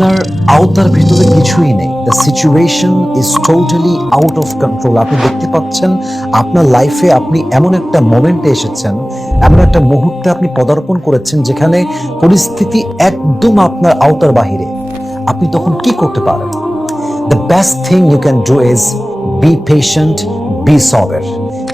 আপনার আওতার ভিতরে কিছুই নেই। The situation is totally out of control আপনি দেখতে পাচ্ছেন, আপনার লাইফে আপনি এমন একটা মোমেন্টে এসেছেন, এমন একটা মুহূর্তে আপনি পদার্পণ করেছেন যেখানে পরিস্থিতি একদম আপনার আওতার বাহিরে। আপনি তখন কি করতে পারেন? The best thing you can do is be patient be সবের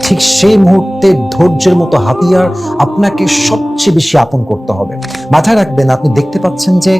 ঠিক সেই মুহূর্তে ধৈর্যের মতো হাতিয়ার আপনাকে সবচেয়ে বেশি আপন করতে হবে। মাথায় রাখবেন, আপনি দেখতে পাচ্ছেন যে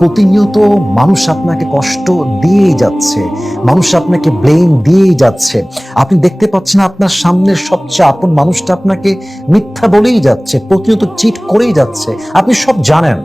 প্রতিনিয়ত মানুষ আপনাকে কষ্ট দিয়েই যাচ্ছে, মানুষ আপনাকে ব্লেম দিয়েই যাচ্ছে। আপনি দেখতে পাচ্ছেন আপনার সামনের সবচেয়ে আপন মানুষটা আপনাকে মিথ্যা বলেই যাচ্ছে, প্রতিনিয়ত চিট করেই যাচ্ছে। আপনি সব জানেন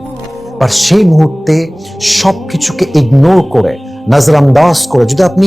আর সেই মুহূর্তে সব কিছুকে ইগনোর করে নজরান্দাজ করে যদি আপনি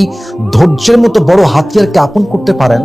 ধৈর্যের মতো বড় হাতিয়ারকে আপন করতে পারেন,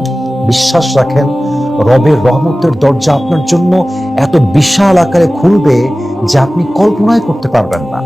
বিশ্বাস রাখেন রবের রহমতের দরজা আপনার জন্য এত বিশাল আকারে খুলবে যে আপনি কল্পনাই করতে পারবেন না।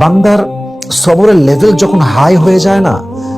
বান্দার সবরের লেভেল যখন হাই হয়ে যায় না,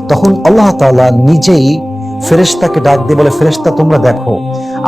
তখন আল্লাহ তাআলা নিজেই ফেরেশতাকে ডাক দিয়ে বলে, ফেরেশতা, তোমরা দেখো,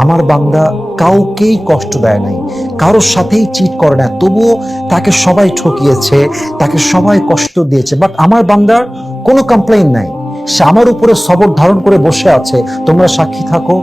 আমার বান্দা কাউকেই কষ্ট দেয় নাই, কারোর সাথেই চিট করে না, তবুও তাকে সবাই ঠকিয়েছে, তাকে সবাই কষ্ট দিয়েছে বাট আমার বান্দার কোনো কমপ্লেইন নাই। সে আমার উপরে সবর ধারণ করে বসে আছে। তোমরা সাক্ষী থাকো,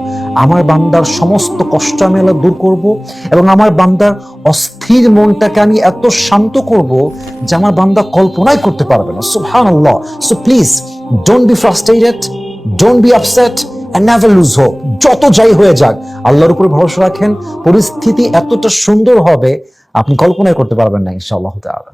আমার বান্দার সমস্ত কষ্ট আমি আল্লাহ দূর করব এবং আমার বান্দার অস্থির মনটাকে আমি এত শান্ত করব যে আমার বান্দা কল্পনাই করতে পারবে না। সুবহান আল্লাহ so please don't be frustrated don't be upset lose hope যত যাই হয়ে যাক, আল্লাহর উপরে ভরসা রাখেন। পরিস্থিতি এতটা সুন্দর হবে, আপনি কল্পনাই করতে পারবেন না ইনশাআল্লাহ তাআলা।